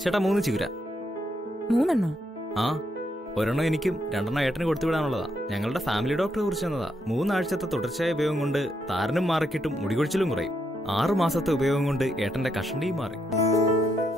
ചേട്ടാ മൂന്ന് ചിഗുര. മൂന്നെണ്ണോ? ആ ഒരെണ്ണം എനിക്കും രണ്ടെണ്ണം ഏട്ടന് കൊടുത്തു വിടാനുള്ളതാ ഞങ്ങളുടെ ഫാമിലി ഡോക്ടറെ കുറിച്ച് തന്നതാ മൂന്നാഴ്ചത്തെ തുടർച്ചയായ ഉപയോഗം കൊണ്ട് താരനും മാറിക്കിട്ടും മുടികൊഴിച്ചിലും കുറയും. ആറു മാസത്തെ ഉപയോഗം കൊണ്ട് ഏട്ടന്റെ കഷണ്ടിയും മാറി.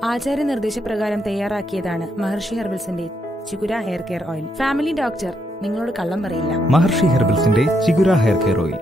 ആചാര്യ നിർദ്ദേശപ്രകാരം തയ്യാറാക്കിയതാണ് മഹർഷി ഹെർബിൾസിന്റെ Chigura hair care oil. Family doctor നിങ്ങളോട് കള്ളം പറയില്ല. മഹർഷി ഹെർബിൾസിന്റെ ചിഗുര ഹെയർ കെയർ ഓയിൽ.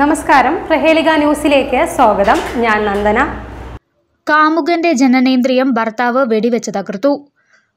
നമസ്കാരം. പ്രഹേലിക ന്യൂസിലേക്ക് സ്വാഗതം. ഞാൻ നന്ദന. കാമുകന്റെ ജനനേന്ദ്രിയം ഭർത്താവ് വെടിവെച്ച് തകർത്തു.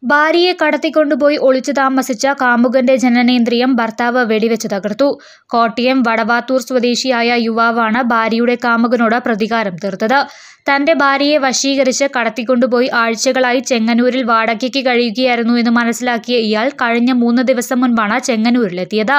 ഭാര്യയെ കടത്തിക്കൊണ്ടുപോയി ഒളിച്ചു താമസിച്ച കാമുകന്റെ ജനനേന്ദ്രിയം ഭർത്താവ് വെടിവെച്ച് തകർത്തു. കോട്ടയം വടവാത്തൂർ സ്വദേശിയായ യുവാവാണ് ഭാര്യയുടെ കാമുകനോട് പ്രതികാരം തീർത്തത്. തന്റെ ഭാര്യയെ വശീകരിച്ച് കടത്തിക്കൊണ്ടുപോയി ആഴ്ചകളായി ചെങ്ങന്നൂരിൽ വാടകയ്ക്ക് കഴിയുകയായിരുന്നു എന്ന് മനസ്സിലാക്കിയ ഇയാൾ കഴിഞ്ഞ മൂന്ന് ദിവസം മുൻപാണ് ചെങ്ങന്നൂരിലെത്തിയത്.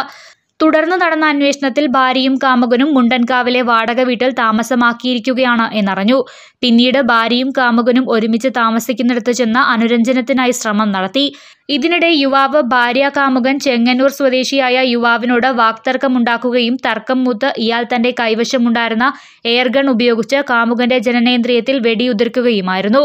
തുടർന്ന് നടന്ന അന്വേഷണത്തിൽ ഭാര്യയും കാമുകനും മുണ്ടൻകാവിലെ വാടക വീട്ടിൽ താമസമാക്കിയിരിക്കുകയാണ് എന്നറിഞ്ഞു. പിന്നീട് ഭാര്യയും കാമുകനും ഒരുമിച്ച് താമസിക്കുന്നിടത്ത് ചെന്ന് അനുരഞ്ജനത്തിനായി ശ്രമം നടത്തി. ഇതിനിടെ യുവാവ് ഭാര്യ കാമുകൻ ചെങ്ങന്നൂർ സ്വദേശിയായ യുവാവിനോട് വാക്തർക്കമുണ്ടാക്കുകയും തർക്കം മൂത്ത് ഇയാൾ തന്റെ കൈവശമുണ്ടായിരുന്ന എയർഗൺ ഉപയോഗിച്ച് കാമുകന്റെ ജനനേന്ദ്രിയത്തിൽ വെടിയുതിർക്കുകയുമായിരുന്നു.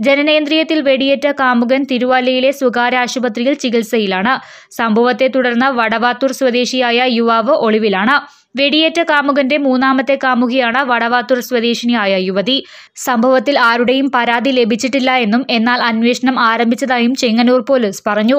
ജനനേന്ദ്രിയത്തിൽ വെടിയേറ്റ കാമുകൻ തിരുവല്ലയിലെ സ്വകാര്യ ആശുപത്രിയിൽ ചികിത്സയിലാണ്. സംഭവത്തെ തുടർന്ന് വടവാത്തൂർ സ്വദേശിയായ യുവാവ് ഒളിവിലാണ്. വെടിയേറ്റ കാമുകന്റെ മൂന്നാമത്തെ കാമുകിയാണ് വടവാത്തൂർ സ്വദേശിനിയായ യുവതി. സംഭവത്തിൽ ആരുടെയും പരാതി ലഭിച്ചിട്ടില്ല എന്നും എന്നാൽ അന്വേഷണം ആരംഭിച്ചതായും ചെങ്ങന്നൂർ പോലീസ് പറഞ്ഞു.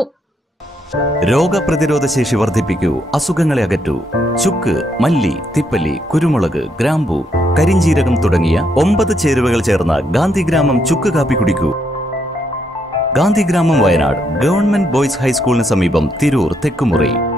രോഗപ്രതിരോധ ശേഷി വർദ്ധിപ്പിക്കൂ അസുഖങ്ങളെ അകറ്റൂ. ചുക്ക് മല്ലി തിപ്പല്ലി കുരുമുളക് ഗ്രാമ്പു കരിഞ്ചീരകം തുടങ്ങിയ ഒമ്പത് ചേരുവകൾ ചേർന്ന ഗാന്ധിഗ്രാമം ചുക്ക് കാപ്പി കുടിക്കൂ. ഗാന്ധിഗ്രാമം വയനാട് ഗവൺമെന്റ് ബോയ്സ് ഹൈസ്കൂളിന് സമീപം തിരൂർ തെക്കുമുറി.